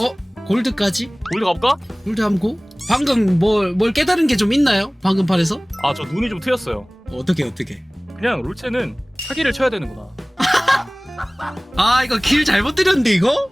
어? 골드까지? 골드 가볼까? 골드 함고? 방금 뭘, 뭘 깨달은 게 좀 있나요? 방금 판에서? 아 저 눈이 좀 트였어요 어떻게 어떻게 그냥 롤체는 사기를 쳐야 되는구나 아 이거 길 잘못 들였는데 이거?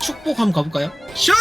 축복 한번 가볼까요? 슛!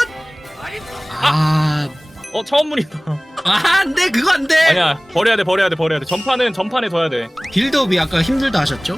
아... 어 차원문이다 아 안 돼 그거 안 돼 아니야 버려야 돼 버려야 돼 버려야 돼 전판은 전판에 둬야 돼 빌드업이 아까 힘들다 하셨죠?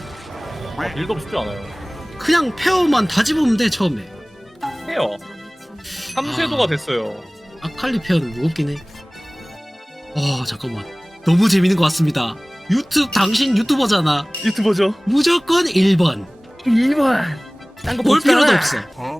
아, 빌드업 쉽지 않아요 그냥 페어만 다 집으면 돼 처음에 해요 3세도가 됐어요 아칼리 페어는 무겁긴 해. 어 잠깐만 너무 재밌는 것 같습니다. 유튜브 당신 유튜버잖아. 유튜버죠 무조건 1번. 2번 딴거 볼 필요도 없어. 어?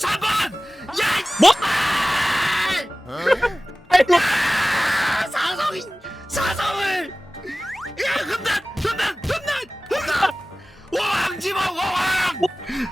3번. 야 뭐? 아이고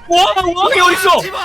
와 왕이 어딨어 집어.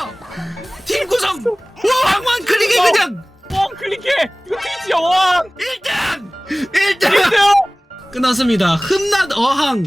팀 구성. 왕만 클릭해 그냥. 왕 클릭해 이거 트위치야 왕 1등. 1등. 1등 끝났습니다. 흠난 어항.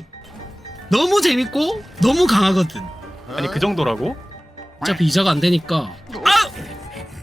너무 재밌고 너무 강하거든. 아니 그 정도라고? 어차피 이자가 안 되니까. 아!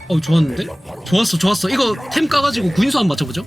어 좋았는데? 좋았어 좋았어. 이거 템 까가지고 구인수 한번 맞춰보죠.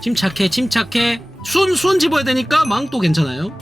침착해 침착해. 순 순 집어야 되니까 망도 괜찮아요.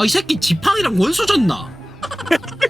어? 아이 새끼 지팡이랑 원수 줬나?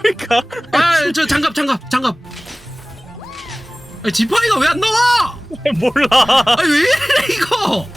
그니까 아저 장갑 장갑 장갑. 아 지팡이가 왜 안 나와? 몰라 아왜 이래 이거?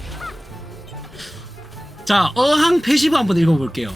자 어항 패시브 한번 읽어볼게요.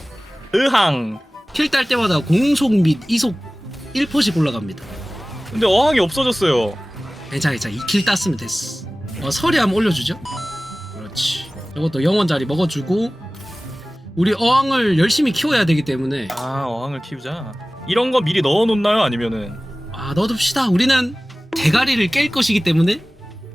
의항 킬 딸 때마다 공속 및 이속 1%씩 올라갑니다. 근데 어항이 없어졌어요 괜찮아 괜찮아 2킬 땄으면 됐어 어, 서리 한번 올려주죠 그렇지 이것도 영원 자리 먹어주고 우리 어항을 열심히 키워야 되기 때문에. 아 어항을 키우자. 이런 거 미리 넣어놓나요? 아니면은? 아 넣어둡시다. 우리는 대가리를 깰 것이기 때문에.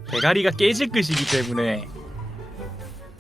대가리가 깨질 것이기 때문에.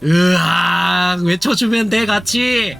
으악 외쳐주면 돼 같이.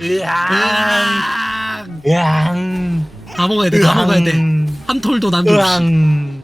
의항 으악. 의항 다 먹어야 돼 다 먹어야 돼한 톨도 의항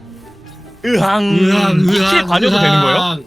의항 으악 이킬 으악 관여도 되는 거예요?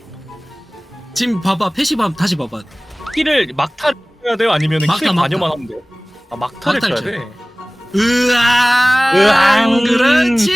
지금 봐봐 한번 다시 봐봐. 킬을 막타를 쳐야 돼요? 아니면 킬 막타, 막타. 관여만 하면 돼요? 아 막타를 막타를 쳐야 쳐요. 돼? 으악 으악. 그렇지!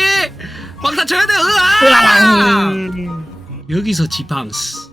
막다 쳐야 돼! 으악 의항 여기서 지팡스.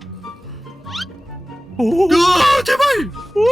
오, 으아 제발! 오,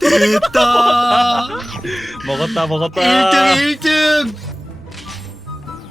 됐다. 먹었다 먹었다. 1등 1등!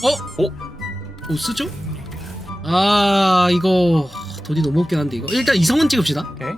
어? 어? 어 쓰죠? 아 이거 돈이 너무 없긴 한데 이거. 일단 이성은 찍읍시다. 오케이.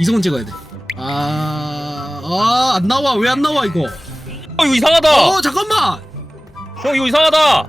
이성은 찍어야 돼 아 아 안 나와. 왜 안 나와 이거? 어 이거 이상하다. 어 잠깐만. 형 이거 이상하다.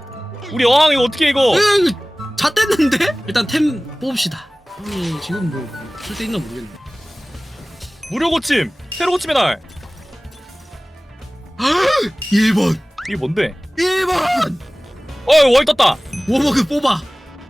우리 어항 이거 어떻게 이거? 이거 잣됐는데? 일단 템 뽑읍시다. 아니 지금 뭐 쓸데 있나 모르겠네. 무료 고침. 새로 고침의 날. 1번 이게 뭔데? 1번 어 월이 떴다. 워머그 뽑아.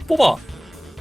뽑아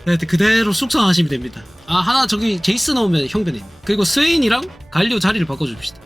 네 그대로 숙성하시면 됩니다. 아 하나 저기 제이스 나오면 형변이 그리고 스웨인이랑 갈리오 자리를 바꿔줍시다.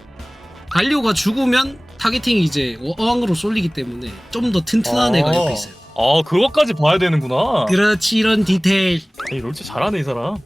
갈리오가 죽으면 타겟팅이 이제 어항으로 쏠리기 때문에 좀 더 튼튼한 아. 애가 옆에 있어요. 아 그것까지 봐야 되는구나. 그렇지 이런 디테일. 이 롤체 잘하네 이 사람.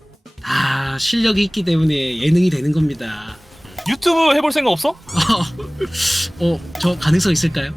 다 실력이 있기 때문에 예능이 되는 겁니다. 유튜브 해볼 생각 없어? 어 저 가능성 있을까요?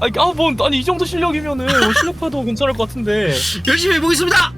아니 아뭐 아니 이 정도 실력이면은 어, 실력파도 괜찮을 것 같은데. 열심히 해보겠습니다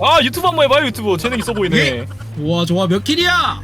아 유튜브 한 번 해봐요 유튜브. 재능 있어 보이네. 예. 좋아 좋아. 몇 킬이야?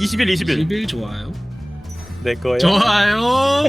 21 21 11 좋아요. 내 거야 좋아요.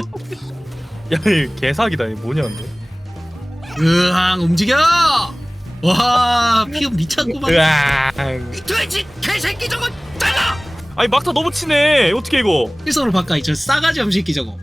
야이 개사기다. 이 뭐냐 근데? 으앙 움직여! 와 피움 미쳤구만. 으앙. 이 돼지 개새끼 저거 잘라! 아니 막타 너무 치네. 어떻게 이거? 일선으로 바꿔 저 싸가지 없이 새끼 저거.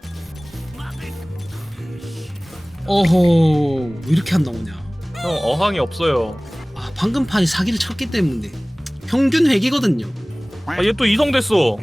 어허 왜 이렇게 안 나오냐? 형 어항이 없어요 아 방금 판이 사기를 쳤기 때문에. 평균 회기거든요. 아 얘 또 이성됐어.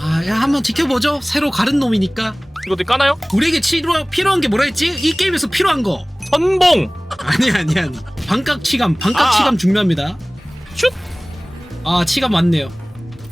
아 야 한번 지켜보죠. 새로 가른 놈이니까. 이거 어떻게 까나요? 우리에게 치료, 필요한 게 뭐라 했지? 이 게임에서 필요한 거. 선봉! 아니 아니 아니. 반각 치감 반각 아, 치감 중요합니다. 슛! 아 치감 맞네요.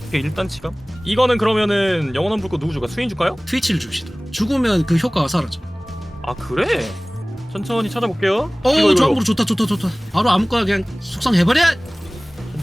오케이 일단 치감? 이거는 그러면은 영원한 불꽃 누구 줄까? 스윈 줄까요? 트위치를 줍시다. 죽으면 그 효과가 사라져. 아 그래? 천천히 찾아볼게요. 어 이거, 이거, 조합으로 좋다 좋다 좋다. 바로 아무거나 그냥. 숙성해버려!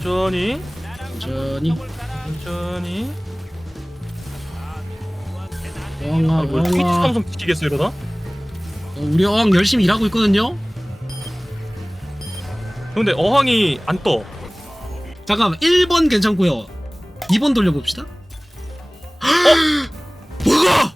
천천히. 천천히. 천천히. 어항아 아, 뭐 트위치 어항아 방송 지키겠어 이러다? 어, 우리 어항 열심히 일하고 있거든요. 근데 어항이 안 떠. 잠깐만 1번 괜찮고요. 2번 돌려봅시다. 어? 먹어!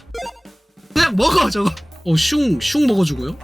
그냥 먹어 저거. 어슝슝 먹어주고요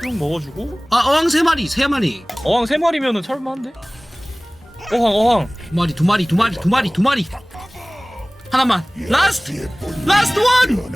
쭉 먹어주고? 아 어항 3마리 3마리. 어항 세 마리면은 철만한데? 어항 어항. 두 마리 두 마리 두 마리 두 마리 두 마리. 하나만. 라스트 라스트 원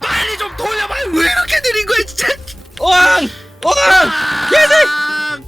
빨리 좀 돌려봐. 왜 이렇게 느린 거야 진짜? 어항 어항. 개색 아!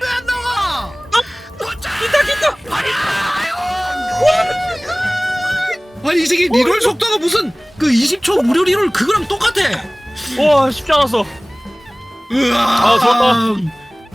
왜안 나와? 기타 기타. 아니 이 새끼 리롤 속도가 무슨 그 20초 무료 리롤 그거랑 똑같아 와 쉽지 않았어. 으아 아, 좋았다.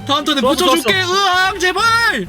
다음 턴에 좋았어, 붙여줄게 으앙 제발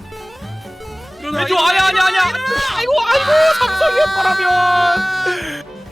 일어나, 일어나, 아니 아니 아니. 일어나, 아니. 아이고 아이고 삼성이 바라면.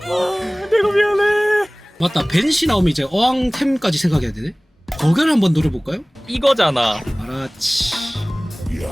아, 내가 미안해. 맞다 벤시 나오면 이제 어항템까지 생각해야 되네 거기를 한번 노려볼까요? 이거잖아. 알았지 이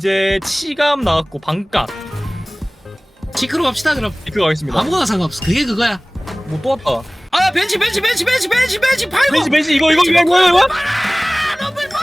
제 치감 나왔고 반값. 지크로 갑시다 그럼 이거 가겠습니다. 아무거나 상관없어 그게 그거야 뭐 또 왔다. 아 벤치 벤치 벤치 벤치 벤치 벤치 팔고 매지 매지 이거 이거 이거 이거 이거.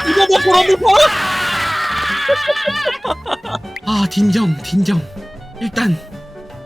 이거 먹고 럼블 팔아? 아 딘정 딘정 일단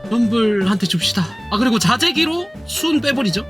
럼블한테 줍시다 아 그리고 자재기로 순 빼버리죠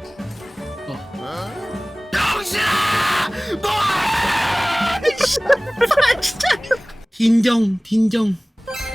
딘정 딘정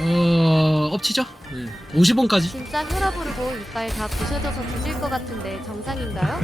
어 엎치죠 네. 50원까지 진짜 혈압 오르고 이빨 다 부셔져서 뒤질 것 같은데 정상인가요?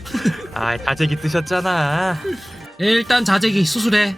아 다재기 뜨셨잖아. 일단 자재기 수술해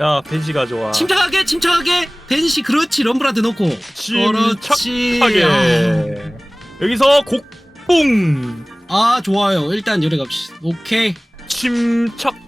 야 벤시가 좋아. 침착하게 침착하게 벤시 그렇지 럼블한테 넣고 그렇지 침착하게. 여기서 곡뿡. 아 좋아요 일단 열에 갑시다 오케이 침착하게.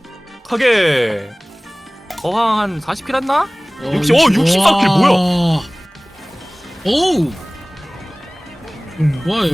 어항 한 40킬 했나? 어, 역시- 어, 64킬 뭐야? 와. 오우 좋아요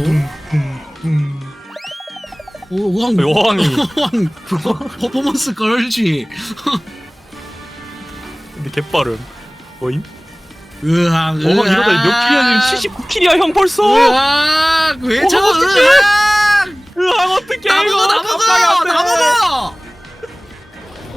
오 우왕 어항이. 우왕 퍼포먼스 걸지 근데 개빠름. 뭐임? 으앙 어항 이러다 몇 킬이야 지금 79킬이야 형 벌써. 으앙 왜저 어, 어떡해. 으아 어떡해 다 먹어 다 먹어 다 먹어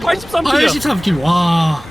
83킬이야. 83킬 와.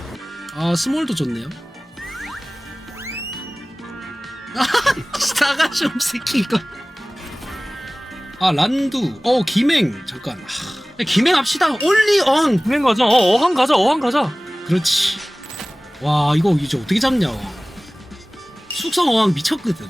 아 스몰도 좋네요. 사가좀 새끼 이거. 아 란두. 어 김행 잠깐. 하, 김행 합시다. 올리 엉. 그냥 가자. 어, 어항 가자. 어항 가자. 그렇지. 와 이거 이제 어떻게 잡냐. 숙성 어항 미쳤거든.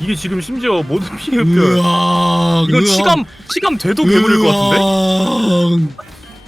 이게 지금 심지어 모든 피해표. 으앙. 이거. 치감 치감 돼도 괴물일 것 같은데. 으앙.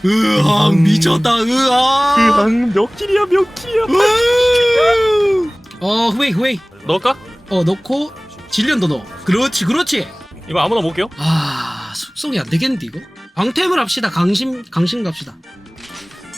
으앙 음. 미쳤다. 으앙. 으앙 몇 킬이야 몇 킬이야. 어 후웨이 후웨이. 넣을까? 어 넣고 질련도 넣어. 그렇지 그렇지. 이거 아무나 먹을게요. 아 숙성이 안 되겠는데 이거? 방템을 합시다. 강심 강심 갑시다.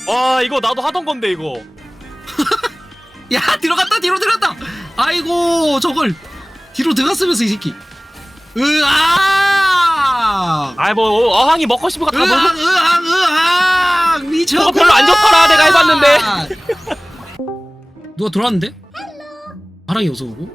와 이거 나도 하던 건데 이거. 야 들어갔다 뒤로 들어갔다. 아이고 저걸 뒤로 들어갔으면서 이 새끼. 으아. 아이 뭐 어항이 먹고 싶은 거다 으앙 으앙 그거 별로 안 좋더라, 내가 해봤는데. 누가 들어왔는데? 하랑이 어서 오고.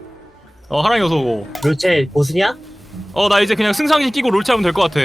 어 하랑이 어서 오고. 롤체 보스냐? 어 나 이제 그냥 승상시 끼고 롤체 하면 될 것 같아.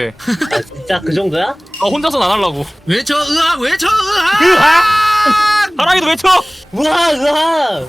아 진짜 그 정도야? 나 혼자선 안 하려고. 외쳐 으앙 외쳐 으앙. 하랑이도 외쳐. 우와 우와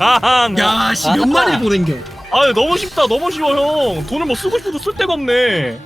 으항. 야씨 몇 마리 보낸겨. 아 너무 쉽다 너무 쉬워 형. 돈을 뭐 쓰고 싶어도 쓸 데가 없네.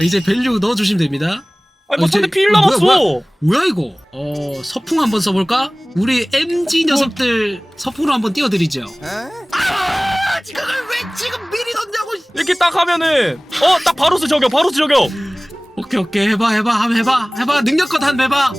이제 밸류 넣어주시면 됩니다. 아니 뭐 어, 이제- 상대 필 뭐야, 남았어. 뭐야? 뭐야 이거? 어 서풍 한번 써볼까? 우리 MG 녀석들 서풍으로 한번 띄워드리죠. 아 지금 왜 지금 미리 던냐고? 이렇게 딱 하면은 어 딱 바로스 저격 바로스 저격. 오케이 오케이 해봐 해봐 한번 해봐 해봐 능력껏 한번 해봐.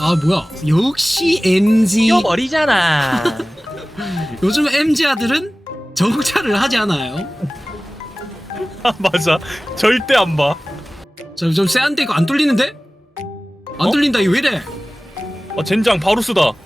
아 뭐야? 역시 MG. 뛰어버리잖아. 요즘 MG 아들은 정찰을 하지 않아요. 아 맞아. 절대 안 봐. 저좀 쎄한데 이거 안 뚫리는데? 안 어? 뚫린다 이거 왜 이래? 아 젠장 바루스다. 어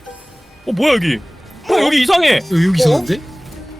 뭐야 여기? 형 여기 이상해. 여기, 여기 이상한데?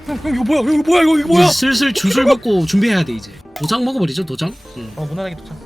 형, 형 이거 뭐야? 여기 뭐야 이거 이거 뭐야? 이제 슬슬 주술 먹고 준비해야 돼 이제. 도장 먹어버리죠 도장. 응. 어 무난하게 도착.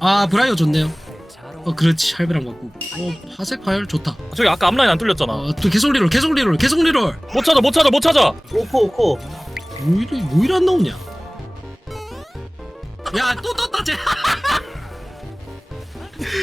아 브라이어 좋네요. 어 그렇지 할배랑 바꾸고 어 파세 파열 좋다 저기 아까 앞라인 안 뚫렸잖아 어 또 계속 리롤 계속 리롤 계속 리롤 못 찾아 못 찾아 못 찾아 오코 오코 뭐 이래 뭐 이래 안 나오냐 야 또 떴다 쟤.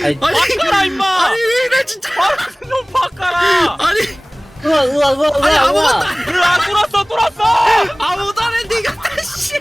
아니 아니 바꿔라 임마. 아니 왜 이래 진짜. 좀 바꿔라. 아니. 으아 으아 으아 아니 으아 아무것도 으아 안- 으아 뚫었어 뚫었어. 아무도 안 했는데 이거 씨.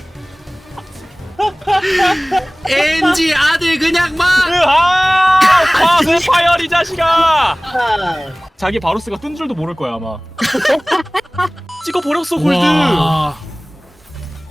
엔지 아들 그냥 막 으아 파세 파열 이 자식아. 아, 자기 바루스가 뜬 줄도 모를 거야 아마. 찍어 버렸어 골드. 와,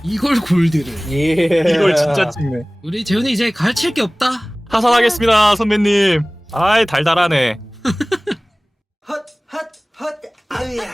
이걸 골드를 예 이걸 진짜 찍네 우리 재훈이 이제 가르칠 게 없다 하산하겠습니다 선배님 아이 달달하네 헛 헛 헛 아유야